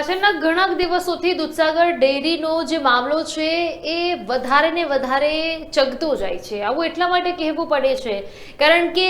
પાછળના ઘણા દિવસોથી દૂધસાગર ડેરીનો જે મામલો છે એ વધારે ને વધારે ચગતો જાય છે. આવું એટલા માટે કહેવું પડે છે, કારણ કે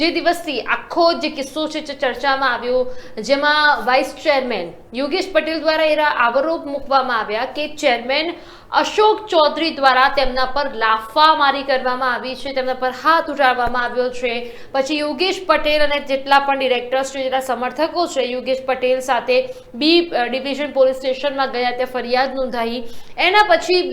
જે દિવસથી આખો જે કિસ્સો છે ચર્ચામાં આવ્યો, જેમાં વાઇસ ચેરમેન યોગેશ પટેલ દ્વારા એના આરોપ મૂકવામાં આવ્યા કે ચેરમેન અશોક ચૌધરી દ્વારા તેમના પર લાફામારી કરવામાં આવી છે, તેમના પર હાથ ઉઠાવવામાં આવ્યો છે. પછી યોગેશ પટેલ અને જેટલા પણ ડિરેક્ટર્સ છે, જેટલા સમર્થકો છે, યોગેશ પટેલ સાથે બી ડિવિઝન પોલીસ સ્ટેશનમાં ગયા, ત્યાં ફરિયાદ નોંધાઈ. એના પછી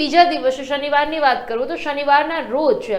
બીજા દિવસે શનિવારની વાત કરું તો શનિવારના રોજ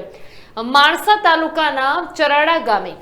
માણસા તાલુકાના ચરાડા ગામે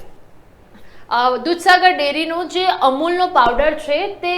દૂધસાગર ડેરીનું જે અમૂલનો પાવડર છે તે,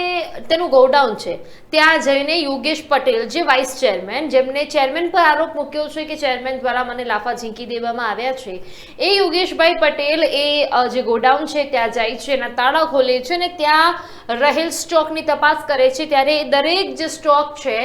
તેનું ગોડાઉન છે. ત્યાં જઈને યોગેશ પટેલ, જે વાઇસ ચેરમેન જેમને ચેરમેન પર આરોપ મૂક્યો છે કે ચેરમેન દ્વારા મને લાફા ઝીંકી દેવામાં આવ્યા છે, એ યોગેશભાઈ પટેલ એ જે ગોડાઉન છે ત્યાં જાય છે, એના તાળા ખોલે છે અને ત્યાં રહેલ સ્ટોકની તપાસ કરે છે. ત્યારે દરેક જે સ્ટોક છે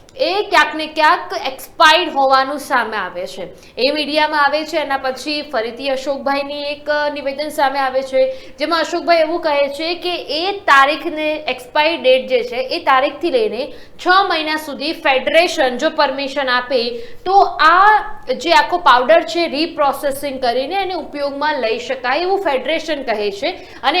એ ક્યાંક ક્યાંક એક્સપાયર્ડ હોવાનું સામે આવે છે. એ મીડિયામાં આવે છે, એના પછી ફરીથી અશોકભાઈની એક નિવેદન સામે આવે છે, જેમાં અશોકભાઈ એવું કહે છે કે એ તારીખને એક્સપાયર ડેટ જે છે, એ તારીખથી લઈને છ મહિના સુધી ફેડરેશન જો પરમિશન આપે, તો આ જે આખો પાવડર છે રીપ્રોસેસિંગ કરીને એને ઉપયોગમાં લઈ શકાય એવું ફેડરેશન કહે છે. અને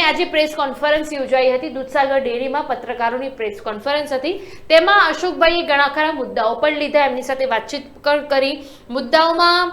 આજે પ્રેસ કોન્ફરન્સ યોજાઈ હતી, દૂધસાગર ડેરીમાં પત્રકારોની પ્રેસ કોન્ફરન્સ હતી. તેમાં અશોકભાઈએ ઘણા ખરા મુદ્દાઓ પણ લીધા. એમની સાથે વાતચીત કરી મુદ્દાઓમાં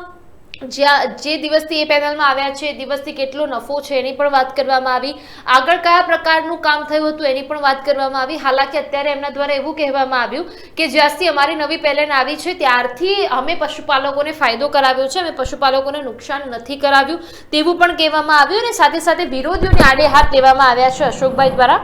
જ્યાં, જે દિવસથી એ પેનલમાં આવ્યા છે દિવસથી કેટલો નફો છે એની પણ વાત કરવામાં આવી. આગળ કયા પ્રકારનું કામ થયું હતું એની પણ વાત કરવામાં આવી. હાલાકી અત્યારે એમના દ્વારા એવું કહેવામાં આવ્યું કે જ્યારથી અમારી નવી પેલેન આવી છે, ત્યારથી અમે પશુપાલકોને ફાયદો કરાવ્યો છે. અમે પશુપાલકોને નુકસાન નથી કરાવ્યું તેવું પણ કહેવામાં આવ્યું અને સાથે સાથે વિરોધીઓને આડે હાથ લેવામાં આવ્યા છે અશોકભાઈ દ્વારા.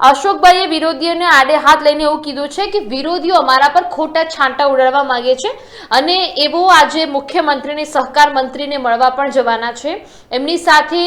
અશોકભાઈએ વિરોધીઓને આડે હાથ લઈને એવું કીધું છે કે વિરોધીઓ અમારા પર ખોટા છાંટા ઉડાડવા માંગે છે અને એવો આજે મુખ્યમંત્રીને, સહકાર મંત્રીને મળવા પણ જવાના છે. એમની સાથે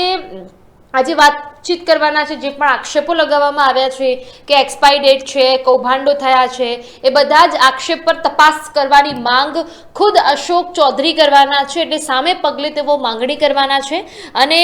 આજે વાતચીત કરવાના છે જે પણ આક્ષેપો લગાવવામાં આવ્યા છે કે એક્સપાયરી ડેટ છે, કૌભાંડો થયા છે, એ બધા જ આક્ષેપ પર તપાસ કરવાની માંગ ખુદ અશોક ચૌધરી કરવાના છે એટલે સામે પગલે તેઓ માંગણી કરવાના છે. અને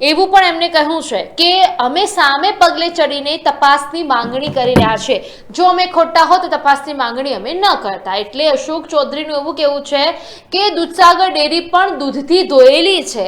એવું પણ એમને કહ્યું છે કે અમે સામે પગલે ચડીને તપાસની માંગણી કરી રહ્યા છે. જો અમે ખોટા હો તો તપાસની માંગણી અમે ન કરતા. એટલે અશોક ચૌધરીનું એવું કહેવું છે કે દૂધસાગર ડેરી પણ દૂધથી ધોયેલી છે.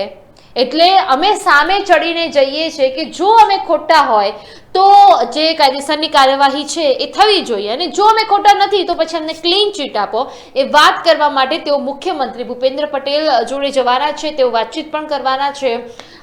એટલે અમે સામે ચડીને જઈએ છીએ કે જો અમે ખોટા હોય, તો જે કાયદેસરની કાર્યવાહી છે એ થવી જોઈએ. અને જો અમે ખોટા નથી, તો પછી અમને ક્લીન ચીટ આપો. એ વાત કરવા માટે તેઓ મુખ્યમંત્રી ભૂપેન્દ્ર પટેલ જોડે જવાના છે, તેઓ વાતચીત પણ કરવાના છે.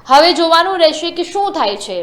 હવે જોવાનું રહેશે કે શું થાય છે.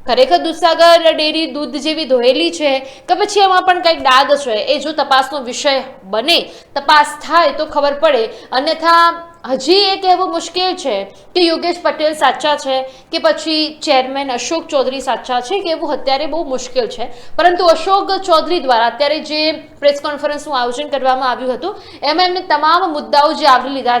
ખરેખર દૂધસાગર ડેરી દૂધ જેવી ધોયેલી છે કે પછી એમાં પણ કંઈક ડાઘ છે? એ જો તપાસનો વિષય બને, તપાસ થાય તો ખબર પડે. અન્યથા હજી એક એવો મુશ્કેલ છે કે યોગેશ પટેલ સાચા છે કે પછી ચેરમેન અશોક ચૌધરી સાચા છે કે એવું અત્યારે બહુ મુશ્કેલ છે? પરંતુ અશોક ચૌધરી દ્વારા અત્યારે જે પ્રેસ કોન્ફરન્સનું આયોજન કરવામાં આવ્યું હતું, એમાં એમને તમામ મુદ્દાઓ જે આવરી લીધા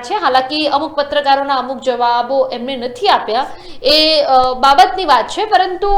છે, હાલાકી અમુક પત્રકારોના અમુક જવાબો એમને નથી આપ્યા, એ બાબતની વાત છે. પરંતુ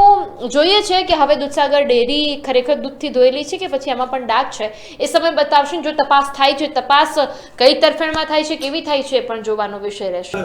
જોઈએ છે કે હવે દૂધસાગર ડેરી ખરેખર દૂધથી ધોયેલી છે કે પછી એમાં પણ ડાઘ છે? એ સમય બતાવશે જો તપાસ થાય છે, તપાસ કઈ તરફેણમાં થાય છે, કેવી થાય છે એ પણ જોવાનો વિષય રહેશે.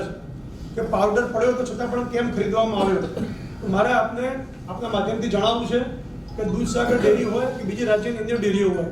કે પાવડર પડ્યો તો છતાં પણ કેમ ખરીદવામાં આવ્યો મારે આપને, આપના માધ્યમથી જણાવવું છે કે દૂધસાગર ડેરી હોય કે બીજી રાજ્યની અંદર ડેરીઓ હોય.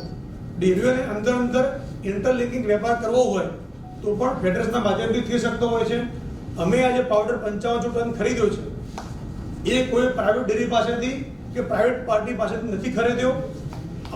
ડેરીઓને અંદર અંદર ઇન્ટરલિંકિંગ વેપાર કરવો હોય, તો પણ ફેડરેશનના માધ્યમથી થઈ શકતો હોય છે. અમે આજે પાવડર પંચાવનસો ટન ખરીદ્યો છે. એ કોઈ પ્રાઇવેટ ડેરી પાસેથી કે પ્રાઇવેટ પાર્ટી પાસેથી નથી ખરીદ્યો.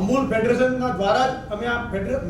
અમૂલ ફેડરેશનના દ્વારા જ અમે આ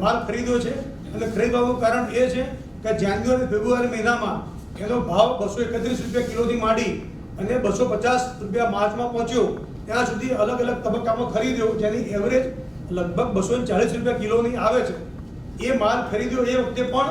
માલ ખરીદ્યો છે. અને ખરીદવાનું કારણ એ છે કે જાન્યુઆરી, ફેબ્રુઆરી મહિનામાં એનો ભાવ બસો એકત્રીસ રૂપિયા કિલોથી માંડી અને બસો પચાસ રૂપિયા માર્ચમાં પહોંચ્યો. ત્યાં સુધી અલગ અલગ તબક્કામાં ખરીદ્યો, જેની એવરેજ લગભગ બસો ચાલીસ રૂપિયા કિલોની આવે છે. એ માલ ખરીદ્યો એ વખતે પણ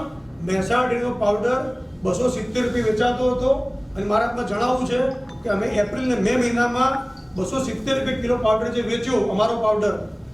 મહેસાણા ડેરીનો પાવડર બસો સિત્તેર રૂપિયા વેચાતો હતો. અને મારા આપને જણાવવું છે કે અમે એપ્રિલ ને મે મહિનામાં બસો સિત્તેર રૂપિયા કિલો પાવડર જે વેચ્યો, અમારો પાવડર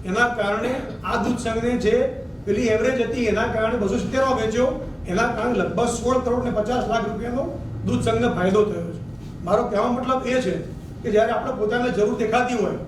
એના કારણે આ દૂધ સંઘને જે પેલી એવરેજ હતી, એના કારણે બસો સિત્તેરમાં વેચ્યો. એના કારણે લગભગ સોળ કરોડ ને પચાસ લાખ રૂપિયાનો દૂધ સંઘને ફાયદો થયો છે. મારો કહેવાનો મતલબ એ છે કે જ્યારે આપણે પોતાને જરૂર દેખાતી હોય,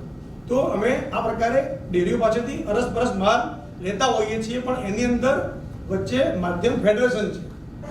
તો અમે આ પ્રકારે ડેરીઓ પાસેથી અરસપરસ માલ લેતા હોઈએ છીએ, પણ એની અંદર વચ્ચે માધ્યમ ફેડરેશન છે.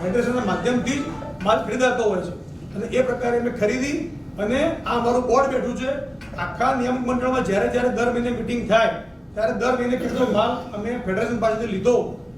ફેડરેશનના માધ્યમથી જ માલ ખરીદાતો હોય છે. અને એ પ્રકારે અમે ખરીદી અને આ અમારું બોર્ડ બેઠું છે. આખા નિયામક મંડળમાં જ્યારે જ્યારે દર મહિને મિટિંગ થાય, ત્યારે દર મહિને કેટલો માલ અમે ફેડરેશન પાસેથી લીધો,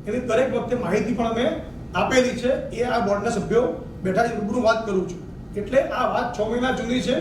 એની દરેક વખતે માહિતી પણ અમે આપેલી છે, એ આ બોર્ડના સભ્યો બેઠા રૂબરૂ વાત કરું છું. એટલે આ વાત છ મહિના જૂની છે,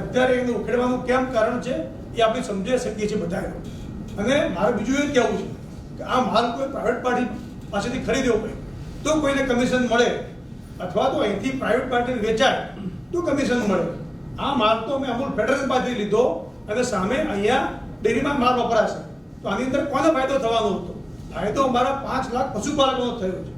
અત્યારે એને ઉકેડવાનું કેમ કારણ છે, એ આપણે સમજી શકીએ છીએ બધા અને મારે બીજું એ કહેવું છે કે આ માલ કોઈ પ્રાઇવેટ પાર્ટી પાસેથી ખરીદ્યો હોય, તો કોઈને કમિશન મળે. અથવા તો અહીંથી પ્રાઇવેટ પાર્ટીને વેચાય, તો કમિશન મળે. આ માલ તો અમે અમૂલ ફેડરલ પાસેથી લીધો અને સામે અહીંયા ડેરીમાં માલ વપરાશે. તો આની અંદર કોને ફાયદો થવાનો હતો? ફાયદો અમારા પાંચ લાખ પશુપાલકોનો થયો છે.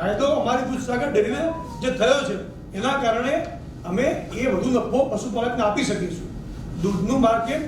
ફાયદો અમારી દૂધસાગર ડેરીને જે થયો છે, એના કારણે અમે એ વધુ નફો પશુપાલકને આપી શકીશું દૂધનું માર્કેટ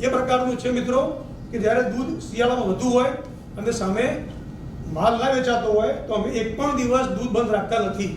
એ પ્રકારનું છે મિત્રો, કે જ્યારે દૂધ શિયાળામાં વધુ હોય અને સામે માલ ના વેચાતો હોય, તો અમે એક પણ દિવસ દૂધ બંધ રાખતા નથી.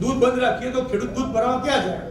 દૂધ બંધ રાખીએ તો ખેડૂત દૂધ ભરાવા ક્યાં જાય?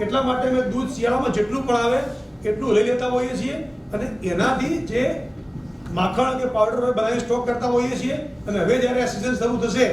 એટલા માટે અમે દૂધ શિયાળામાં જેટલું પણ આવે એટલું લઈ લેતા હોઈએ છીએ અને એનાથી જે માખણ કે પાવડર બનાવીને બનાવી સ્ટોક કરતા હોઈએ છીએ અને હવે જ્યારે આ સિઝન શરૂ થશે,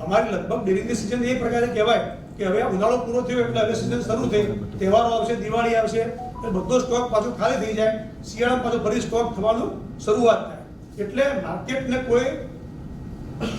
અમારી લગભગ ડેરીની સિઝન એ પ્રકારે કહેવાય કે હવે ઉનાળો પૂરો થયો એટલે હવે સિઝન શરૂ થઈ, તહેવારો આવશે, દિવાળી આવશે એટલે બધો સ્ટોક પાછો ખાલી થઈ જાય, શિયાળામાં પાછો ફરી સ્ટોક થવાનું શરૂઆત થાય. એટલે માર્કેટને કોઈ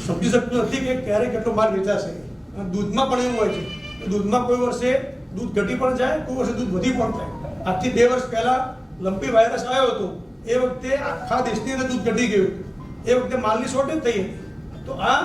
સમજી શકતું નથી કે ક્યારે કેટલો માલ વેચાશે. અને દૂધમાં પણ એવું હોય છે કે દૂધમાં કોઈ વર્ષે દૂધ ઘટી પણ જાય, કોઈ વર્ષે દૂધ વધી પણ જાય. આજથી બે વર્ષ પહેલા લંપી વાયરસ આવ્યો હતો. એ વખતે આખા દેશની અંદર દૂધ ઘટી ગયું. એ વખતે માલની શોર્ટેજ થઈ તો આ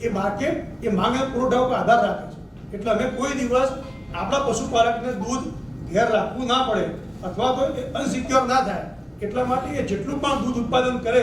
એ માર્કેટ એ માંગ અને પુરવઠા ઉપર આધાર રાખે છે. એટલે અમે કોઈ દિવસ આપણા પશુપાલકને દૂધ ઘેર રાખવું ના પડે અથવા તો એ અનસિક્યોર ના થાય. એટલા માટે એ જેટલું પણ દૂધ ઉત્પાદન કરે,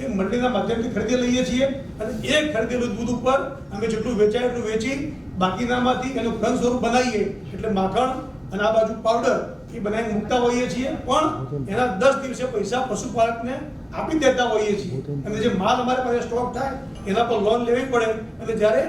એ મંડળીના માધ્યમથી ખરીદી લઈએ છીએ અને એ ખરીદેલું દૂધ ઉપર અમે જેટલું વેચાય એટલું વેચી બાકીનામાંથી એનું ઘન સ્વરૂપ બનાવીએ. એટલે માખણ અને આ બાજુ પાવડર એ બનાવીને મૂકતા હોઈએ છીએ, પણ એના દસ દિવસે પૈસા પશુપાલકને આપી દેતા હોઈએ છીએ. અને જે માલ અમારી પાસે સ્ટોક થાય, એના પર લોન લેવી પડે. અને જ્યારે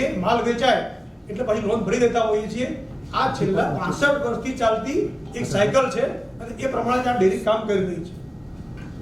એ માલ વેચાય, એટલે પછી લોન ભરી દેતા હોઈએ છીએ. આ છેલ્લા પાસઠ વર્ષથી ચાલતી એક સાયકલ છે અને એ પ્રમાણે આ ડેરી કામ કરી રહી છે.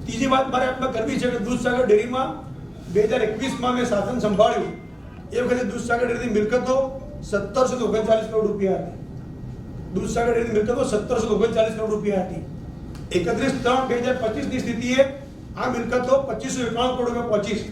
ત્રીજી વાત મારે આપણે કરવી છે કે દૂધસાગર ડેરીમાં બે હજાર એકવીસમાં મેં શાસન સંભાળ્યું. એ વખતે દૂધસાગર ડેરીની મિલકતો સત્તરસો ઓગણચાલીસ કરોડ રૂપિયા હતી. દૂધસાગર ડેરીની મિલકતો સત્તરસો ઓગણચાલીસ કરોડ રૂપિયા હતી. એકત્રીસ ત્રણ બે હજાર પચીસની સ્થિતિએ આ મિલકતો પચીસો એકાણું કરોડ રૂપિયા પહોંચી છે.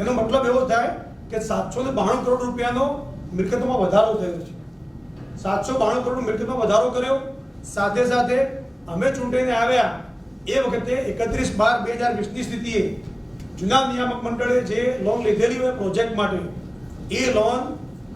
એનો મતલબ એવો થાય કે સાતસો ને બાણું કરોડ રૂપિયાનો મિલકતોમાં વધારો થયો છે. સાતસો બાણું કરોડ મિલકતમાં વધારો કર્યો. સાથે સાથે અમે ચૂંટણીને આવ્યા એ વખતે એકત્રીસ બાર બે હજાર વીસની સ્થિતિએ જૂના નિયામક મંડળે જે લોન લીધેલી હોય પ્રોજેક્ટ માટે, એ લોન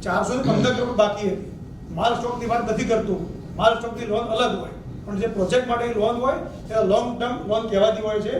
ચારસો પંદર કરોડ બાકી હતી. માલ સ્ટોકની વાત નથી કરતું. માલ સ્ટોકની લોન અલગ હોય. પણ જે પ્રોજેક્ટ માટેની લોન હોય, એ લોંગ ટર્મ લોન કહેવાતી હોય છે.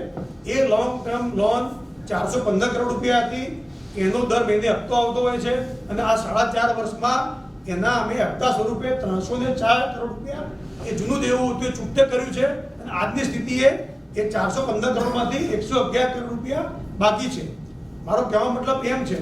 એ લોંગ ટર્મ લોન ચારસો પંદર કરોડ રૂપિયા હતી. એનો દર મહિને હપ્તો આવતો હોય છે. અને આ સાડા ચાર વર્ષમાં એના અમે હપ્તા સ્વરૂપે ત્રણસો ને ચાર કરોડ રૂપિયા એ જૂનું દેવું હતું ચૂકતે કર્યું છે. અને આજની સ્થિતિએ એ ચારસો પંદર કરોડમાંથી એકસો અગિયાર કરોડ રૂપિયા બાકી છે. મારો કહેવાનો મતલબ એમ છે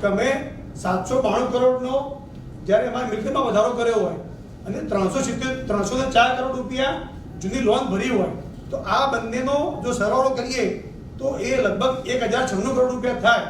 કે અમે સાતસો બાણું કરોડનો જ્યારે અમારી મિલકતમાં વધારો કર્યો હોય અને ત્રણસો સિત્તેર, ત્રણસો ને ચાર કરોડ રૂપિયા જૂની લોન ભરી હોય, તો આ બંનેનો જો સરવાળો કરીએ, તો એ લગભગ એક હજાર છન્નું કરોડ રૂપિયા થાય.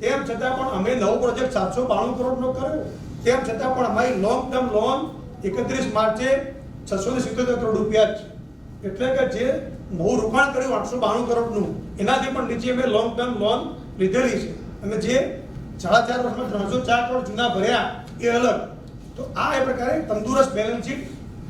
તેમ છતાં પણ અમે નવો પ્રોજેક્ટ સાતસો બાણું કરોડનો કર્યો. તેમ છતાં પણ અમારી લોંગ ટર્મ લોન એકત્રીસ માર્ચે છસો ને સિત્તોતેર કરોડ રૂપિયા છે એટલે કે જે નવું રોકાણ કર્યું આઠસો બાણું કરોડનું, એનાથી પણ નીચે અમે લોંગ ટર્મ લોન લીધેલી છે. અને જે સાડા ચાર વર્ષમાં ત્રણસો ચાર કરોડ જૂના ભર્યા એ અલગ. તો આ એ પ્રકારે તંદુરસ્ત બેલેન્સ શીટ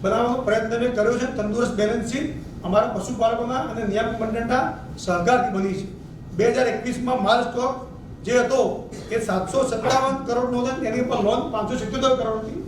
બનાવવાનો પ્રયત્ન મેં કર્યો છે. તંદુરસ્ત બેલેન્સ શીટ અમારા પશુપાલકોના અને નિયામક મંડળના સહકારથી બની છે. બે હજાર એકવીસમાં માલ સ્ટોક જે હતો એ સાતસો સત્તાવન કરોડનો હતો તેની ઉપર લોન પાંચસો સિત્યોતેર કરોડ હતી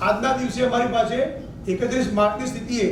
આજના દિવસે અમારી પાસે એકત્રીસ માર્ચની સ્થિતિએ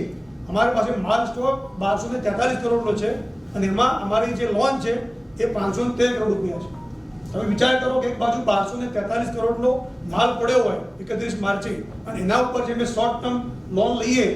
અમારી પાસે માલ સ્ટોક બારસો ને તેતાલીસ કરોડનો છે અને એમાં અમારી જે લોન છે એ પાંચસો તેર કરોડ રૂપિયા છે. તમે વિચાર કરો કે એક બાજુ બારસો ને તેતાલીસ કરોડનો માલ પડ્યો હોય, એકત્રીસ માર્ચે, અને એના ઉપર જે મેં શોર્ટ ટર્મ લોન લઈએ,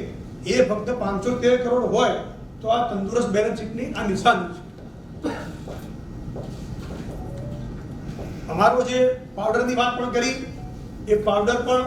એ ફક્ત પાંચસો તેર કરોડ હોય, તો આ તંદુરસ્ત બેલેન્સ શીટની આ નિશાની છે. અમારો જે પાવડરની વાત પણ કરી, એ પાવડર પણ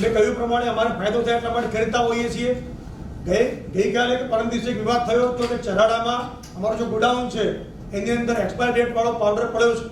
મેં કહ્યું પ્રમાણે અમારે ફાયદો થાય એટલા માટે ખરીદતા હોઈએ છીએ. ગઈ, ગઈકાલે કે પરમ દિવસે વિવાદ થયો હતો કે ચરાડામાં અમારો જે ગોડાઉન છે એની અંદર એક્સપાયર ડેટ વાળો પાવડર પડ્યો છે.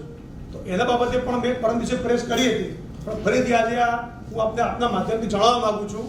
તો એના બાબતે પણ મેં પરમ દિવસે પ્રેસ કરી હતી. પણ ફરીથી આજે આ હું આપને આપના માધ્યમથી જણાવવા માંગુ છું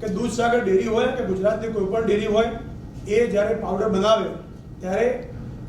કે દૂધસાગર ડેરી હોય કે ગુજરાતની કોઈ પણ ડેરી હોય, એ જ્યારે પાવડર બનાવે, ત્યારે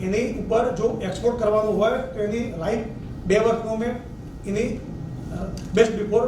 એની ઉપર જો એક્સપોર્ટ કરવાનું હોય, તો એની લાઈફ બે વર્ષનું મેં એની બેસ્ટ બિફોર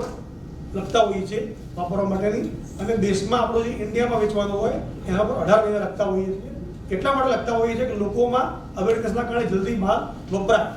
લખતા હોઈએ છીએ વાપરવા માટેની. અને દેશમાં આપણો જે ઇન્ડિયામાં વેચવાનો હોય, એના પર અઢાર મહિના લખતા હોઈએ છીએ. એટલા માટે લખતા હોઈએ છીએ કે લોકોમાં અવેરનેસના કારણે જલ્દી માલ વપરાય.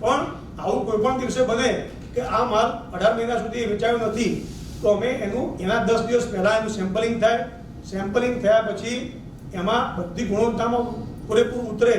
પણ આવું કોઈ પણ દિવસે બને કે આ માલ અઢાર મહિના સુધી વેચાયો નથી, તો અમે એનું એના દસ દિવસ પહેલાં એનું સેમ્પલિંગ થાય. સેમ્પલિંગ થયા પછી એમાં બધી ગુણવત્તામાં પૂરેપૂરું ઉતરે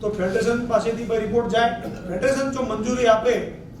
તો ફેડરેશન પાસેથી રિપોર્ટ જાય. ફેડરેશન જો મંજૂરી આપે,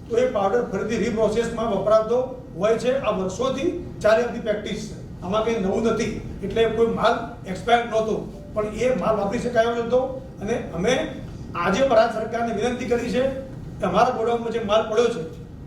તો એ પાવડર ફરીથી રીપ્રોસેસમાં વપરાતો હોય છે. આ વર્ષોથી ચાલી આવતી પ્રેક્ટિસ છે આમાં કંઈ નવું નથી. એટલે કોઈ માલ એક્સપાયર નહોતો. પણ એ માલ વાપરી શકાયો હતો અને અમે આજે ભારત સરકારને વિનંતી કરી છે કે અમારા ગોડાઉનમાં જે માલ પડ્યો છે,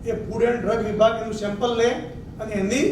એ ફૂડ એન્ડ ડ્રગ વિભાગ એનું સેમ્પલ લે અને એની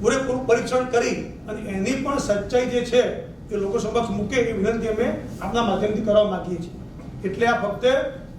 પૂરેપૂરું પરીક્ષણ કરી અને એની પણ સચ્ચાઈ જે છે, એ લોકો સમક્ષ મૂકે એ વિનંતી અમે આપના માધ્યમથી કરવા માંગીએ છીએ. એટલે આ ફક્ત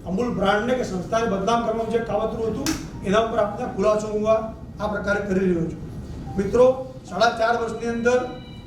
અમૂલ બ્રાન્ડને કે સંસ્થાને બદનામ કરવાનું જે કાવતરું હતું, એના ઉપર આપણે ખુલાસો હું આ પ્રકારે કરી રહ્યો છું. મિત્રો, સાડા ચાર વર્ષની અંદર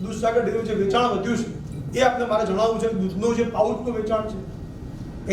દૂધસાગર ડેરીનું જે વેચાણ વધ્યું છે એ આપણે મારે જણાવવું છે, દૂધનું જે પાઉચનું વેચાણ છે,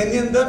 એની અંદર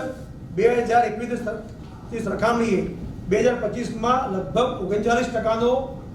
બે હજાર એકવીસની સરખામણીએ બે હજાર પચીસમાં લગભગ ઓગણચાલીસ ટકાનો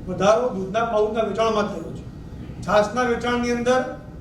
વધારો દૂધના પાઉચના વેચાણમાં થયો છે. છાસના વેચાણની અંદર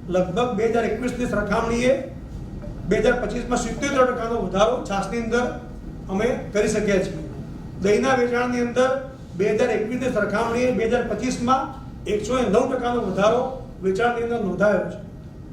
લગભગ બે હજાર એકવીસની સરખામણીએ બે હજાર પચીસમાં સિત્તેર ટકાનો વધારો છાસની અંદર અમે કરી શક્યા છીએ. દહીંના વેચાણની અંદર બે હજાર એકવીસની સરખામણીએ બે હજાર પચીસમાં એકસો નવ ટકાનો વધારો વેચાણની અંદર નોંધાયો છે.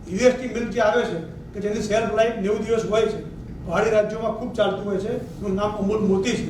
યુએસટી મિલ્ક જે આવે છે, કે જેની શેલ્ફ લાઈફ નેવું દિવસ હોય છે, પહાડી રાજ્યોમાં ખૂબ ચાલતું હોય છે, એનું નામ અમૂલ મોતી છે.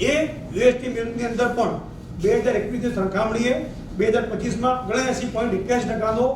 એ યુએસટી મિલ્કની અંદર પણ બે હજાર એકવીસની સરખામણીએ બે હજાર પચીસમાં ઓગણએંસી પોઈન્ટ એક્યાસી ટકાનો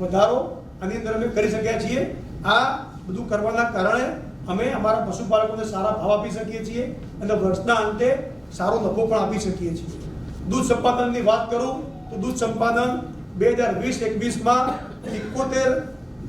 વધારો આની અંદર અમે કરી શક્યા છીએ. આ બધું કરવાના કારણે અમે અમારા પશુપાલકોને સારા ભાવ આપી શકીએ છીએ અને વર્ષના અંતે સારો નફો પણ આપી શકીએ છીએ. દૂધ સંપાદનની વાત કરું તો દૂધ સંપાદન બે હજાર વીસ એકવીસમાં એકોતેર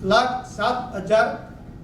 લાખ સાત હજાર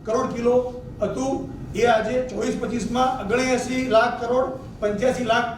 કરોડ કિલો હતું. એ આજે ચોવીસ પચીસમાં અગણ્યાસી લાખ કરોડ પંચ્યાસી લાખ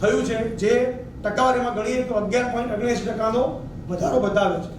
થયું છે. જે ટકાવારીમાં ગણીએ તો અગિયાર પોઈન્ટ અગણ્યાસી ટકાનો વધારો બતાવે છે.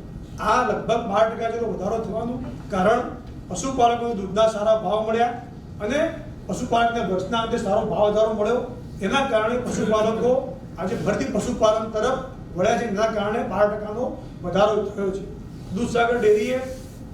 આ લગભગ બાર ટકા જેટલો વધારો થવાનું કારણ પશુપાલકોને દૂધના સારા ભાવ મળ્યા અને પશુપાલકને વર્ષના અંતે સારો ભાવ વધારો મળ્યો. એના કારણે પશુપાલકો આજે ભરતી પશુપાલન તરફ વળ્યા છે. એના કારણે બાર ટકાનો વધારો થયો છે. દૂધસાગર ડેરીએ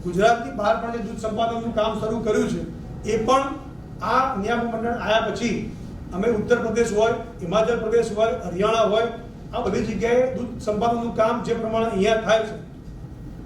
ગુજરાતની બહાર પણ જે દૂધ સંપાદનનું કામ શરૂ કર્યું છે, એ પણ આ નિયામક મંડળ આવ્યા પછી અમે ઉત્તર પ્રદેશ હોય, હિમાચલ પ્રદેશ હોય, હરિયાણા હોય, આ બધી જગ્યાએ દૂધ સંપાદનનું કામ જે પ્રમાણે અહીંયા થાય છે,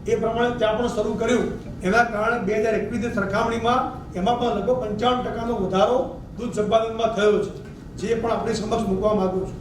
એ પ્રમાણે ત્યાં પણ શરૂ કર્યું. એના કારણે બે હજાર એકવીસની સરખામણીમાં એમાં પણ લગભગ પંચાવન ટકાનો વધારો દૂધ સંપાદનમાં થયો છે, જે પણ આપણી સમક્ષ મૂકવા માંગુ છું.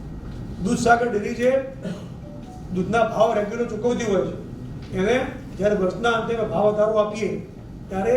દૂધસાગર ડેરી જે દૂધના ભાવ રેગ્યુલર ચૂકવતી હોય છે, એને જ્યારે વર્ષના અંતે ભાવ વધારો આપીએ, ત્યારે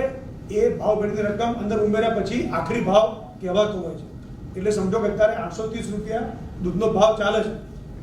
એ ભાવ ભેટની રકમ અંદર ઉમેર્યા પછી આખરી ભાવ કહેવાતો હોય છે. એટલે સમજો કે અત્યારે આઠસો ત્રીસ રૂપિયા દૂધનો ભાવ ચાલે છે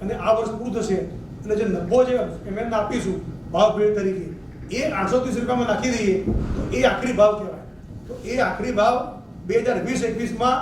અને આ વર્ષ પૂરું થશે. એટલે જે નફો છે એમને આપીશું, ભાવ ભેળ તરીકે, એ આઠસો ત્રીસ રૂપિયામાં નાખી દઈએ, તો એ આખરી ભાવ કહેવાય. તો એ આખરી ભાવ બે હજાર વીસ એકવીસમાં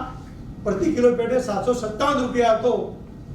પ્રતિ કિલો પેટે સાતસો સત્તાવન રૂપિયા હતો.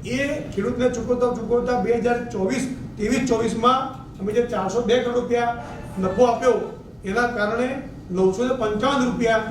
એ ખેડૂતને ચૂકવતા ચૂકવતા બે હજાર ચોવીસ, ત્રેવીસ ચોવીસમાં અમે જે ચારસો બે કરોડ રૂપિયા નફો આપ્યો, એના કારણે નવસો ને પંચાવન રૂપિયા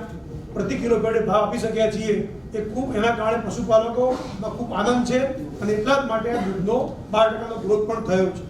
પ્રતિ કિલો પેટે ભાવ આપી શક્યા છીએ. એ ખૂબ, એના કારણે પશુપાલકોમાં ખૂબ આનંદ છે અને એટલા જ માટે આ દૂધનો બાર ટકાનો ગ્રોથ પણ થયો છે.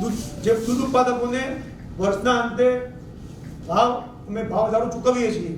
દૂધ, જે દૂધ ઉત્પાદકોને વર્ષના અંતે ભાવ, અમે ભાવ વધારો ચૂકવીએ છીએ.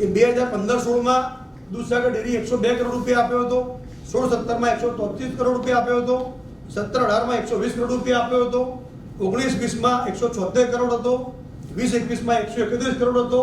એ બે હજાર પંદર સોળમાં દૂધસાગર ડેરી એકસો બે કરોડ રૂપિયા આપ્યો હતો, સોળ સત્તરમાં એકસો તોત્રીસ કરોડ રૂપિયા આપ્યો હતો સત્તર અઢારમાં એકસો વીસ કરોડ રૂપિયા આપ્યો હતો. ઓગણીસ વીસમાં એકસો છોતેર કરોડ હતો. વીસ એકવીસમાં એકસો એકત્રીસ કરોડ હતો.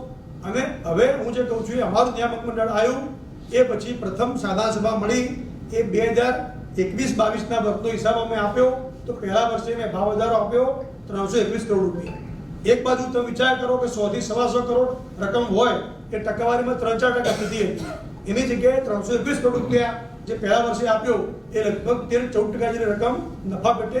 અને હવે હું જે કહું છું એ અમારું નિયામક મંડળ આવ્યું. એ પછી પ્રથમ સાધારણ સભા મળી. એ બે હજાર એકવીસ બાવીસના વર્ષનો હિસાબ અમે આપ્યો. તો પહેલા વર્ષે મેં ભાવ વધારો આપ્યો ત્રણસો એકવીસ કરોડ રૂપિયા. એક બાજુ તમે વિચાર કરો કે સો થી સવાસો કરોડ રકમ હોય, એ ટકાવારીમાં ત્રણ ચાર ટકા સુધી હતી. એની જગ્યાએ ત્રણસો એકવીસ કરોડ રૂપિયા જે પહેલા વર્ષે આપ્યો, એ લગભગ તેર ચૌદ ટકા જેટલી રકમ નફા પેટે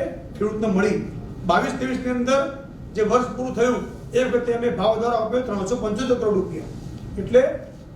ખેડૂતને મળી. બાવીસ ત્રેવીસની અંદર જે વર્ષ પૂરું થયું, એ વખતે અમે ભાવ વધારો આપ્યો ત્રણસો પંચોતેર કરોડ રૂપિયા. એટલે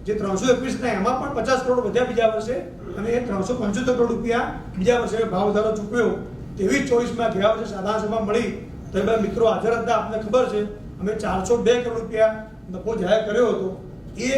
જે ત્રણસો એકવીસના એમાં પણ પચાસ કરોડ વધ્યા બીજા વર્ષે, અને એ ત્રણસો પંચોતેર કરોડ રૂપિયા બીજા વર્ષે ભાવ વધારો ચૂકવ્યો તેવી ચોવીસમાં ગયા વર્ષે સાધારણ મળી. તો એ બધા મિત્રો હાજર હતા, આપને ખબર છે, અમે ચારસો બે કરોડ રૂપિયા નફો જાહેર કર્યો હતો. એ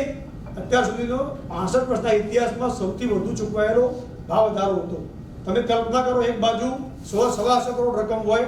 અત્યાર સુધીનો પાસઠ વર્ષના ઇતિહાસમાં સૌથી વધુ ચૂકવાયેલો ભાવ વધારો હતો. તમે કલ્પના કરો એક બાજુ સો સવાસો કરોડ રકમ હોય,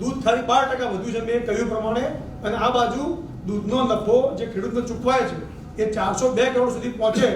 દૂધ ખાલી બાર ટકા વધુ છે, મેં કહ્યું પ્રમાણે, અને આ બાજુ દૂધનો નફો જે ખેડૂતને ચૂકવાય છે, એ ચારસો બે કરોડ સુધી પહોંચે,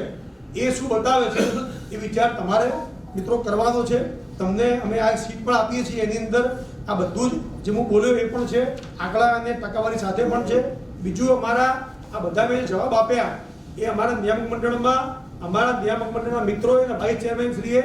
એ શું બતાવે છે? એ વિચાર તમારે મિત્રો કરવાનો છે. તમને અમે આ સીટ પણ આપીએ છીએ, એની અંદર આ બધું જ જે હું બોલ્યો એ પણ છે. આંકડા અને ટકાવારી સાથે પણ છે. બીજું અમારા આ બધા મેં જવાબ આપ્યા. એ અમારા નિયામક મંડળમાં, અમારા નિયામક મંડળના મિત્રો અને ભાઈ ચેરમેન શ્રીએ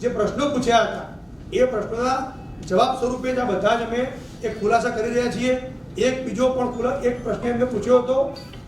જે પ્રશ્નો પૂછ્યા હતા, એ પ્રશ્નોના જવાબ સ્વરૂપે જ આ બધા જ અમે એક ખુલાસા કરી રહ્યા છીએ. એક બીજો પણ ખુલા, એક પ્રશ્ન એમને પૂછ્યો હતો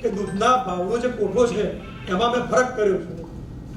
કે દૂધના ભાવનો જે કોઠો છે, એમાં મેં ફરક કર્યો છે.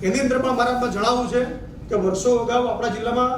એની અંદર પણ મારા જણાવવું છે કે વર્ષો અગાઉ આપણા જિલ્લામાં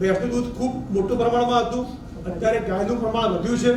ભેંસનું દૂધ ખૂબ મોટું પ્રમાણમાં હતું. અત્યારે ગાયનું પ્રમાણ વધ્યું છે.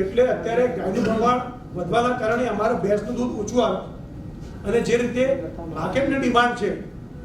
એટલે અત્યારે ગાયનું પ્રમાણ વધવાના કારણે અમારે ભેંસનું દૂધ ઓછું આવે. અને જે રીતે માર્કેટની ડિમાન્ડ છે,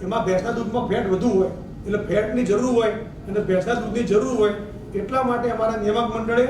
એમાં ભેંસના દૂધમાં ફેટ વધુ હોય, એટલે ફેટની જરૂર હોય અને ભેંસના દૂધની જરૂર હોય, એટલા માટે અમારા નિયામક મંડળે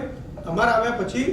અમારા આવ્યા પછી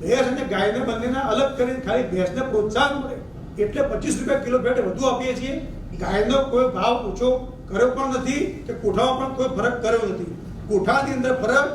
ભેંસ અને ગાયને બંનેના અલગ કરીને ખાલી ભેંસને પ્રોત્સાહન મળે, એટલે પચીસ રૂપિયા કિલો ફેટ વધુ આપીએ છીએ. ગાયનો કોઈ ભાવ ઓછો કર્યો પણ નથી કે કોઠામાં પણ કોઈ ફરક કર્યો નથી. કોઠાની અંદર ફરક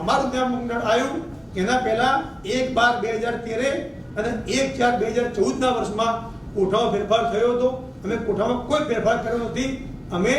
અમારું નિયામક મંડળ આવ્યું એના પહેલા એક બાર બે હજાર તેરે અને એક ચાર બે હજાર ચૌદના વર્ષમાં કોઠામાં ફેરફાર થયો હતો. અમે કોઠામાં કોઈ ફેરફાર કર્યો નથી. અમે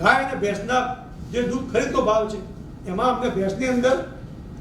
ગાય અને ભેંસના જે દૂધ ખરીદતો ભાવ છે, એમાં અમને ભેંસની અંદર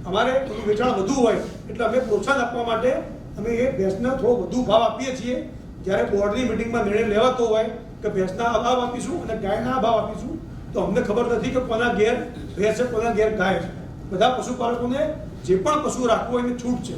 અમારે થોડું વેચાણ વધુ હોય, એટલે અમે પ્રોત્સાહન આપવા માટે અમે એ ભેંસને થોડો વધુ ભાવ આપીએ છીએ. જ્યારે બોર્ડની મિટિંગમાં નિર્ણય લેવાતો હોય કે ભેંસના આ ભાવ આપીશું અને ગાયના આ ભાવ આપીશું, તો અમને ખબર નથી કે કોના ઘેર ભેંસ છે, કોના ઘેર ગાય છે. બધા પશુપાલકોને જે પણ પશુ રાખવું હોય એની છૂટ છે.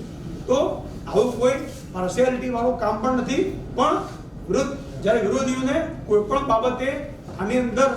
તો આવું કોઈ પાર્શિયાલિટી વાળું કામ પણ નથી, પણ વિરોધ જ્યારે વિરોધીઓને કોઈ પણ બાબતે આની અંદર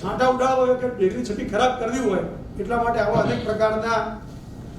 છાંટા ઉડાડવા હોય કે ડેરી છબી ખરાબ કરવી હોય, એટલા માટે આવા અનેક પ્રકારના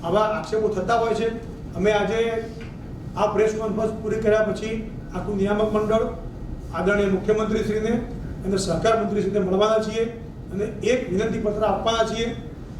આવા આક્ષેપો થતા હોય છે. અમે આજે આ પ્રેસ કોન્ફરન્સ પૂરી કર્યા પછી આખું નિયામક મંડળ, આદરણીય મુખ્યમંત્રીશ્રીને અને સહકાર મંત્રીશ્રીને મળવાના છીએ અને એક વિનંતી પત્ર આપવાના છીએ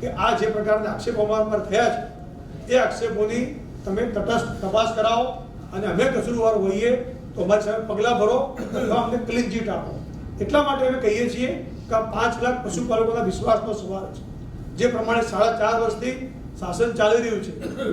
કે આ જે પ્રકારના આક્ષેપો અમારા પર થયા છે, એ આક્ષેપોની તમે તટસ્થ તપાસ કરાવો. અને અમે કસૂરવાર હોઈએ તો અમારી સામે પગલાં ભરો અથવા અમને ક્લીન ચીટ આપો. એટલા માટે અમે કહીએ છીએ કે આ પાંચ લાખ પશુપાલકોના વિશ્વાસનો સવાલ છે. જે પ્રમાણે સાડા ચાર વર્ષથી શાસન ચાલી રહ્યું છે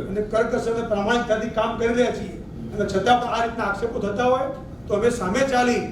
અને કરકસર પ્રામાણિકતાથી કામ કરી રહ્યા છીએ અને છતાં પણ આ રીતના આક્ષેપો થતા હોય તો અમે સામે ચાલી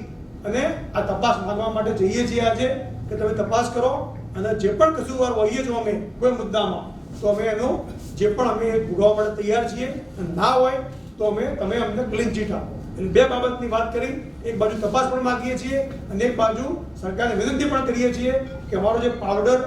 અને આ તપાસ માંગવા માટે જઈએ છીએ આજે કે તમે તપાસ કરો અને જે પણ કસૂરવાર હોઈએ છો અમે કોઈ મુદ્દામાં, તો અમે એનું જે પણ અમે ભોગવવા માટે તૈયાર છીએ અને ના હોય તો અમે તમે અમને ક્લીન ચીટ આપો. એટલે બે બાબતની વાત કરી, એક બાજુ તપાસ પણ માંગીએ છીએ અને એક બાજુ સરકારને વિનંતી પણ કરીએ છીએ કે અમારો જે પાવડર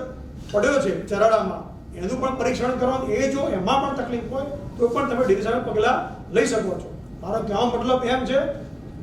પડ્યો છે ચરાડામાં, એનું પણ પરીક્ષણ કરવાનું, એ જો એમાં પણ તકલીફ હોય, તો પણ તમે સામે પગલાં લઈ શકો છો. મારો કહેવાનો મતલબ એમ છે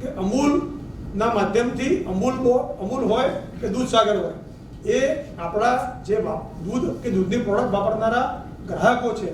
કે અમૂલના માધ્યમથી અમૂલ અમૂલ હોય કે દૂધસાગર હોય, એ આપણા જે દૂધ કે દૂધની પ્રોડક્ટ વાપરનારા ગ્રાહકો છે,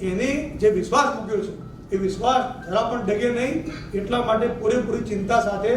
એની જે વિશ્વાસ મૂક્યો છે એ વિશ્વાસ જરા પણ ડગે નહીં. એટલા માટે પૂરેપૂરી ચિંતા સાથે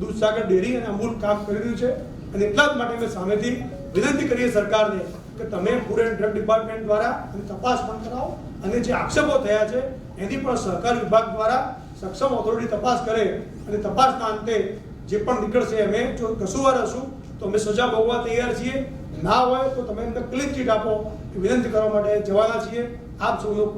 દૂધસાગર ડેરી અને અમૂલ કામ કરી રહ્યું છે. અને એટલા જ માટે અમે સામેથી વિનંતી કરીએ સરકારને કે તમે ફૂડ એન્ડ ડ્રગ ડિપાર્ટમેન્ટ દ્વારા એની તપાસ પણ કરાવો. અને જે આક્ષેપો થયા છે, એની પણ સહકાર વિભાગ દ્વારા સક્ષમ ઓથોરિટી તપાસ કરે અને તપાસના અંતે જે પણ નીકળશે અમે જો કસુવાર હશું, તો અમે સજા ભોગવા તૈયાર છીએ. ના હોય તો તમે એમને ક્લીન ચીટ આપો. વિનંતી કરવા માટે જવાના છીએ. આપ સૌનો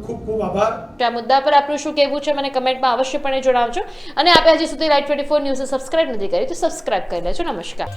ખૂબ ખૂબ આભાર. આ મુદ્દા પર આપનું શું કહેવું છે મને કમેન્ટમાં અવશ્યપણે જણાવજો. અને આપણે હજી સુધી light twenty four news subscribe નથી કરી, તો સબસ્ક્રાઇબ કરી લેજો. નમસ્કાર.